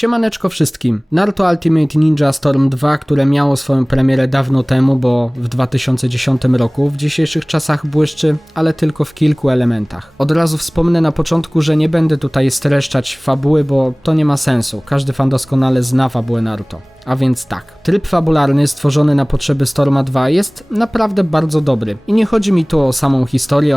Siemaneczko wszystkim. Naruto Ultimate Ninja Storm 2, które miało swoją premierę dawno temu, bo w 2010 roku, w dzisiejszych czasach błyszczy, ale tylko w kilku elementach. Od razu wspomnę na początku, że nie będę tutaj streszczać fabuły, bo to nie ma sensu. Każdy fan doskonale zna fabułę Naruto. A więc tak, tryb fabularny stworzony na potrzeby Storma 2 jest naprawdę bardzo dobry. I nie chodzi mi tu o samą historię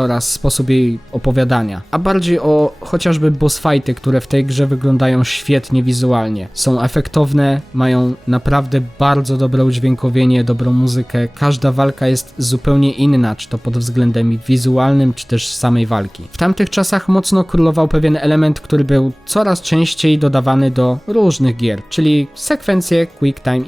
oraz sposób jej opowiadania, a bardziej o chociażby boss fighty, które w tej grze wyglądają świetnie wizualnie. Są efektowne, mają naprawdę bardzo dobre udźwiękowienie, dobrą muzykę. Każda walka jest zupełnie inna, czy to pod względem wizualnym, czy też samej walki. W tamtych czasach mocno królował pewien element, który był coraz częściej dodawany do różnych gier, czyli sekwencje Quick Time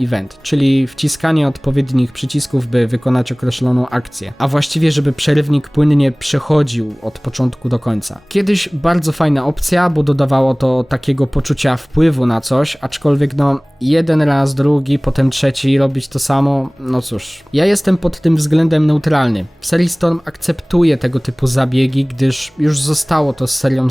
Event, czyli wciskanie odpowiednich przycisków, by wykonać określoną akcję, a właściwie, żeby przerywnik płynnie przechodził od początku do końca. Kiedyś bardzo fajna opcja, bo dodawało to takiego poczucia wpływu na coś, aczkolwiek no jeden raz, drugi, potem trzeci robić to samo, no cóż. Ja jestem pod tym względem neutralny. W serii Storm akceptuję tego typu zabiegi, gdyż już zostało to z serią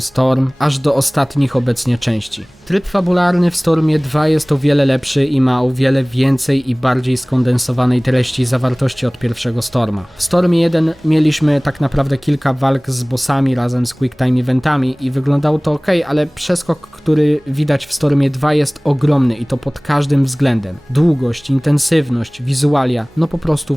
Storm aż do ostatnich obecnie części. Tryb fabularny w Stormie 2 jest o wiele lepszy i ma o wiele więcej i bardziej skondensowanej treści zawartości od pierwszego Storma. W Stormie 1 mieliśmy tak naprawdę kilka walk z bossami razem z Quick Time Eventami i wyglądało to ok, ale przeskok, który widać w Stormie 2 jest ogromny i to pod każdym względem. Długość, intensywność, wizualia, no po prostu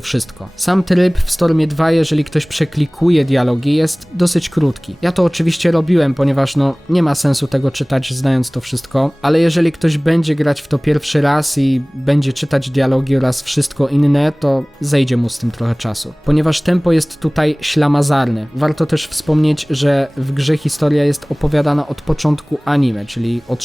wszystko. Sam tryb w Stormie 2, jeżeli ktoś przeklikuje dialogi, jest dosyć krótki. Ja to oczywiście robiłem, ponieważ no nie ma sensu tego czytać znając to wszystko, ale jeżeli ktoś będzie grać w to pierwszy raz będzie czytać dialogi oraz wszystko inne, to zejdzie mu z tym trochę czasu. Ponieważ tempo jest tutaj ślamazarne. Warto też wspomnieć, że w grze historia jest opowiadana od początku anime, czyli od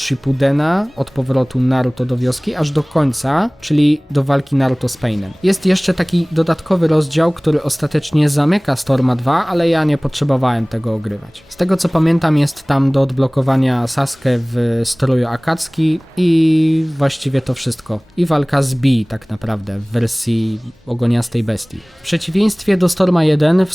Shippudena, od powrotu Naruto do wioski, aż do końca, czyli do walki Naruto z Painem. Jest jeszcze taki dodatkowy rozdział, który ostatecznie zamyka Storma 2, ale ja nie potrzebowałem tego ogrywać. Z tego co pamiętam jest tam do odblokowania Sasuke w stroju Akatsuki i właściwie to wszystko. I walka z B tak naprawdę w wersji ogoniastej bestii. W przeciwieństwie do Storma 1, w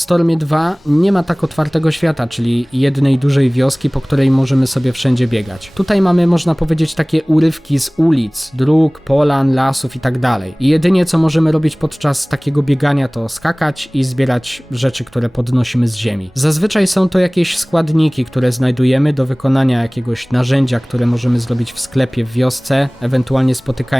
Stormie 2 nie ma tak otwartego świata, czyli jednej dużej wioski, po której możemy sobie wszędzie biegać. Tutaj mamy, można powiedzieć, takie urywki z ulic, dróg, polan, lasów i tak. I jedynie co możemy robić podczas takiego biegania to skakać i zbierać rzeczy, które podnosimy z ziemi. Zazwyczaj są to jakieś składniki, które znajdujemy do wykonania jakiegoś narzędzia, które możemy zrobić w sklepie w wiosce, ewentualnie spotykając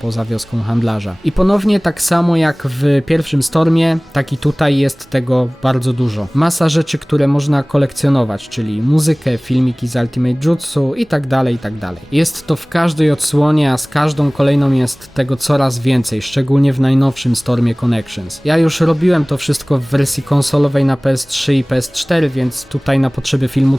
poza wioską handlarza. I ponownie tak samo jak w pierwszym Stormie, tak i tutaj jest tego bardzo dużo. Masa rzeczy, które można kolekcjonować, czyli muzykę, filmiki z Ultimate Jutsu i tak dalej, i tak dalej. Jest to w każdej odsłonie, a z każdą kolejną jest tego coraz więcej, szczególnie w najnowszym Stormie Connections. Ja już robiłem to wszystko w wersji konsolowej na PS3 i PS4, więc tutaj na potrzeby filmu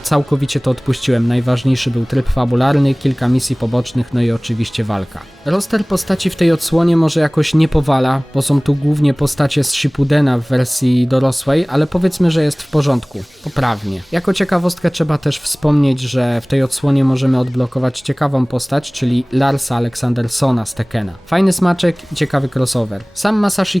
całkowicie to odpuściłem. Najważniejszy był tryb fabularny, kilka misji pobocznych, no i oczywiście walka. Roster postaci w tej odsłonie może jakoś nie powala, bo są tu głównie postacie z Shippudena w wersji dorosłej, ale powiedzmy, że jest w porządku, poprawnie. Jako ciekawostkę trzeba też wspomnieć, że w tej odsłonie możemy odblokować ciekawą postać, czyli Larsa Aleksandersona z Tekena. Fajny smaczek i ciekawy crossover. Sam Masashi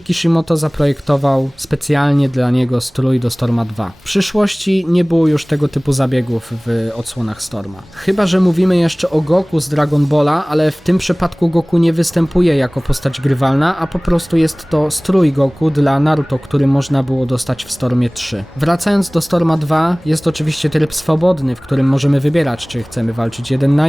Kishimoto zaprojektował specjalnie dla niego strój do Storma 2. W przyszłości nie było już tego typu zabiegów w odsłonach Storma. Chyba, że mówimy jeszcze o Goku z Dragon Balla, ale w tym przypadku Goku nie występuje jako postać grywalna, a po prostu jest to strój Goku dla Naruto, który można było dostać w Stormie 3. Wracając do Storma 2, jest oczywiście tryb swobodny, w którym możemy wybierać, czy chcemy walczyć jeden na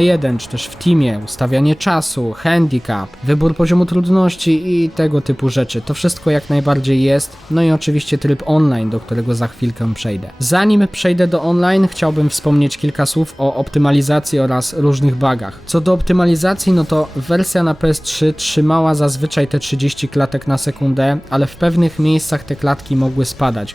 jeden, czy też w teamie, ustawianie czasu, handicap, wybór poziomu trudności i tego typu rzeczy. To wszystko jak najbardziej jest. No i oczywiście tryb online, do którego za chwilkę przejdę. Zanim przejdę do online, chciałbym wspomnieć kilka słów o optymalizacji oraz różnych bugach. Co do optymalizacji, no to wersja na PS3 trzymała zazwyczaj te 30 klatek na sekundę, ale w pewnych miejscach te klatki mogły spadać,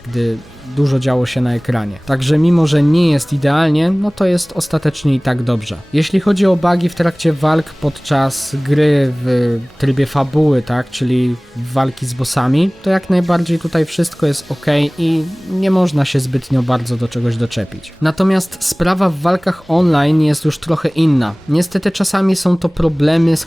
gdy dużo działo się na ekranie. Także mimo, że nie jest idealnie, no to jest ostatecznie i tak dobrze. Jeśli chodzi o bugi w trakcie walk podczas gry w trybie fabuły, tak, czyli walki z bossami, to jak najbardziej tutaj wszystko jest ok i nie można się zbytnio bardzo do czegoś doczepić. Natomiast sprawa w walkach online jest już trochę inna. Niestety czasami są to problemy, z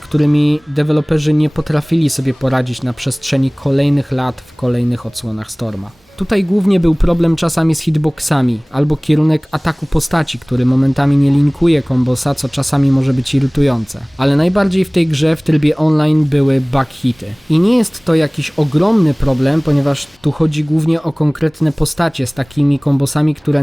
którymi deweloperzy nie potrafili sobie poradzić na przestrzeni kolejnych lat w kolejnych odsłonach Storma. Tutaj głównie był problem czasami z hitboxami, albo kierunek ataku postaci, który momentami nie linkuje kombosa, co czasami może być irytujące. Ale najbardziej w tej grze w trybie online były backhity. I nie jest to jakiś ogromny problem, ponieważ tu chodzi głównie o konkretne postacie z takimi kombosami, które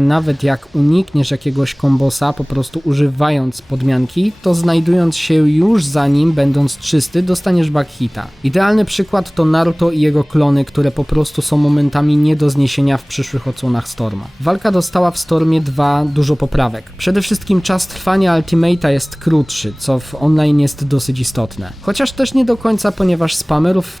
nawet jak unikniesz jakiegoś kombosa, po prostu używając podmianki, to znajdując się już za nim, będąc czysty, dostaniesz backhita. Idealny przykład to Naruto i jego klony, które po prostu są momentami nie do zniesienia w przyszłych odsłonach Storma. Walka dostała w Stormie 2 dużo poprawek. Przede wszystkim czas trwania Ultimate'a jest krótszy, co w online jest dosyć istotne. Chociaż też nie do końca, ponieważ spamerów w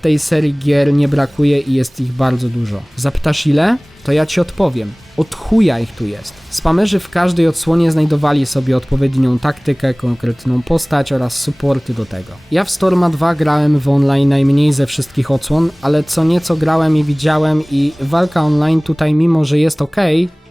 tej serii gier nie brakuje i jest ich bardzo dużo. Zapytasz ile? To ja ci odpowiem. Od chuja ich tu jest. Spamerzy w każdej odsłonie znajdowali sobie odpowiednią taktykę, konkretną postać oraz supporty do tego. Ja w Storma 2 grałem w online najmniej ze wszystkich odsłon, ale co nieco grałem i widziałem i walka online tutaj mimo, że jest ok,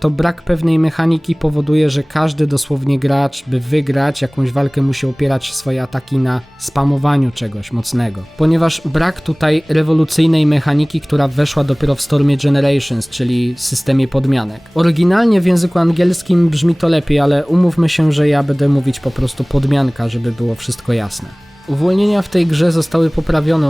to brak pewnej mechaniki powoduje, że każdy dosłownie gracz, by wygrać jakąś walkę, musi opierać swoje ataki na spamowaniu czegoś mocnego. Ponieważ brak tutaj rewolucyjnej mechaniki, która weszła dopiero w Stormie Generations, czyli systemie podmianek. Oryginalnie w języku angielskim brzmi to lepiej, ale umówmy się, że ja będę mówić po prostu podmianka, żeby było wszystko jasne. Uwolnienia w tej grze zostały poprawione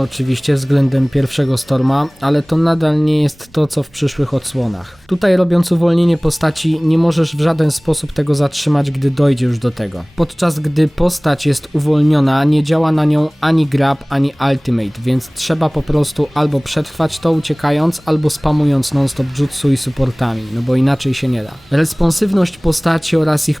oczywiście względem pierwszego Storma, ale to nadal nie jest to, co w przyszłych odsłonach. Tutaj robiąc uwolnienie postaci, nie możesz w żaden sposób tego zatrzymać, gdy dojdzie już do tego. Podczas gdy postać jest uwolniona, nie działa na nią ani grab, ani ultimate, więc trzeba po prostu albo przetrwać to uciekając, albo spamując non-stop jutsu i supportami, no bo inaczej się nie da. Responsywność postaci oraz ich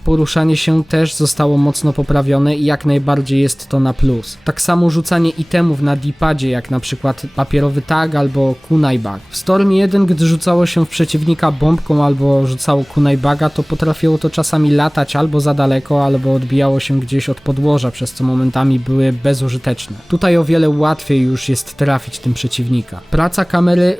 poruszanie się też zostało mocno poprawione i jak najbardziej jest to na plus. Tak samo rzucanie itemów na D-padzie, jak na przykład papierowy tag albo kunai bug. W Storm 1, gdy rzucało się w przeciwnika bombką albo rzucało kunai buga, to potrafiło to czasami latać albo za daleko, albo odbijało się gdzieś od podłoża, przez co momentami były bezużyteczne. Tutaj o wiele łatwiej już jest trafić tym przeciwnika. Praca kamery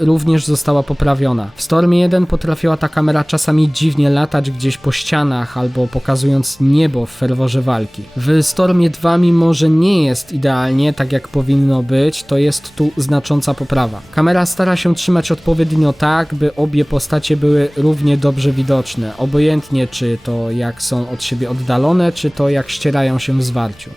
również została poprawiona. W Stormie 1 potrafiła ta kamera czasami dziwnie latać gdzieś po ścianach albo pokazując niebo w ferworze walki. W Stormie 2, mimo że nie jest idealnie tak jak powinno być, to jest tu znacząca poprawa. Kamera stara się trzymać odpowiednio tak, by obie postacie były równie dobrze widoczne, obojętnie czy to jak są od siebie oddalone, czy to jak ścierają się w zwarciu.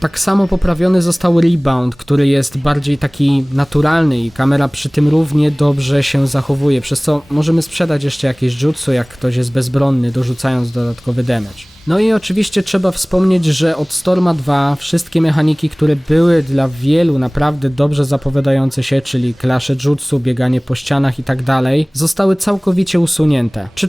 Tak samo poprawiony został rebound, który jest bardziej taki naturalny i kamera przy tym równie dobrze się zachowuje, przez co możemy sprzedać jeszcze jakieś jutsu, jak ktoś jest bezbronny, dorzucając dodatkowy damage. No i oczywiście trzeba wspomnieć, że od Storma 2 wszystkie mechaniki, które były dla wielu naprawdę dobrze zapowiadające się, czyli klasze jutsu, bieganie po ścianach i tak dalej, zostały całkowicie usunięte. Czy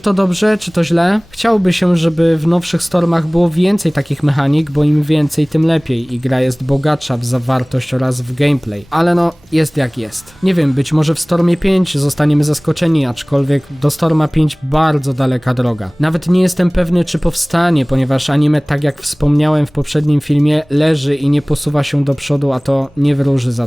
to dobrze, czy to źle? Chciałby się, żeby w nowszych Stormach było więcej takich mechanik, bo im więcej, tym lepiej i gra jest bogatsza w zawartość oraz w gameplay. Ale no, jest jak jest. Nie wiem, być może w Stormie 5 zostaniemy zaskoczeni, aczkolwiek do Storma 5 bardzo daleka droga. Nawet nie jestem pewny, czy powstanie, ponieważ anime, tak jak wspomniałem w poprzednim filmie, leży i nie posuwa się do przodu, a to nie wróży za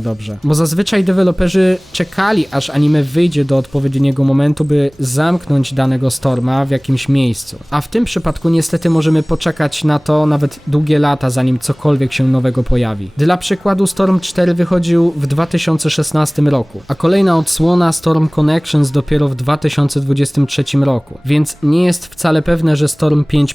dobrze. Bo zazwyczaj deweloperzy czekali, aż anime wyjdzie do odpowiedniego momentu, by zamknąć danego Storma w jakimś miejscu. A w tym przypadku niestety możemy poczekać na to nawet długie lata, zanim cokolwiek się nowego pojawi. Dla przykładu Storm 4 wychodził w 2016 roku, a kolejna odsłona Storm Connections dopiero w 2023 roku, więc nie jest wcale pewne, że Storm 5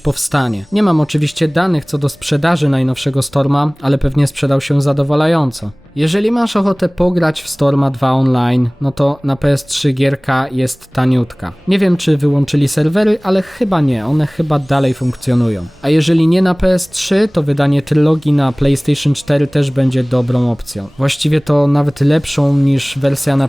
powstanie. Nie mam oczywiście danych co do sprzedaży najnowszego Storma, ale pewnie sprzedał się zadowalająco. Jeżeli masz ochotę pograć w Storma 2 online, no to na PS3 gierka jest taniutka. Nie wiem czy wyłączyli serwery, ale chyba nie, one chyba dalej funkcjonują. A jeżeli nie na PS3, to wydanie trylogii na PlayStation 4 też będzie dobrą opcją. Właściwie to nawet lepszą niż wersja na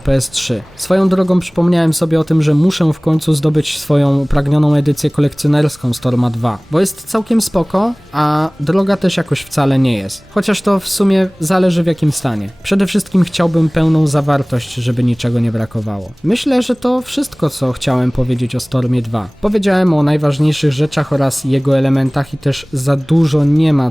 PS3. Swoją drogą przypomniałem sobie o tym, że muszę w końcu zdobyć swoją upragnioną edycję kolekcjonerską Storma 2, bo jest całkiem spoko, a droga też jakoś wcale nie jest. Chociaż to w sumie zależy w jakim stanie. Przede wszystkim chciałbym pełną zawartość, żeby niczego nie brakowało. Myślę, że to wszystko, co chciałem powiedzieć o Stormie 2. Powiedziałem o najważniejszych rzeczach oraz jego elementach i też za dużo nie ma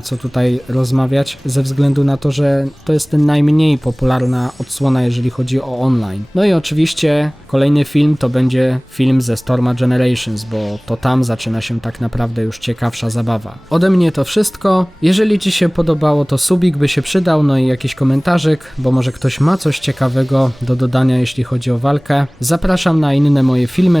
co tutaj rozmawiać, ze względu na to, że to jest najmniej popularna odsłona, jeżeli chodzi o online. No i oczywiście Kolejny film to będzie film ze Storma Generations, bo to tam zaczyna się tak naprawdę już ciekawsza zabawa. Ode mnie to wszystko. Jeżeli Ci się podobało, to subik by się przydał, no i jakiś komentarzyk, bo może ktoś ma coś ciekawego do dodania, jeśli chodzi o walkę. Zapraszam na inne moje filmy,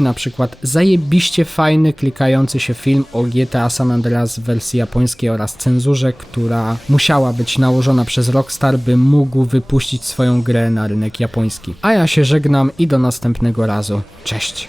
na przykład zajebiście fajny, klikający się film o GTA San Andreas w wersji japońskiej oraz cenzurze, która musiała być nałożona przez Rockstar, by mógł wypuścić swoją grę na rynek japoński. A ja się żegnam i do następnego razu. Cześć!